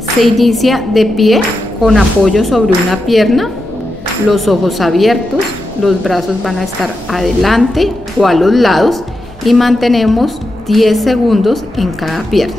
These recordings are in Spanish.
Se inicia de pie con apoyo sobre una pierna, los ojos abiertos, los brazos van a estar adelante o a los lados y mantenemos 10 segundos en cada pierna.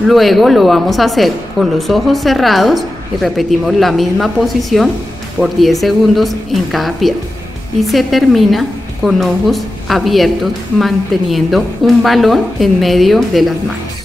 Luego lo vamos a hacer con los ojos cerrados y repetimos la misma posición por 10 segundos en cada pierna. Y se termina con ojos abiertos manteniendo un balón en medio de las manos.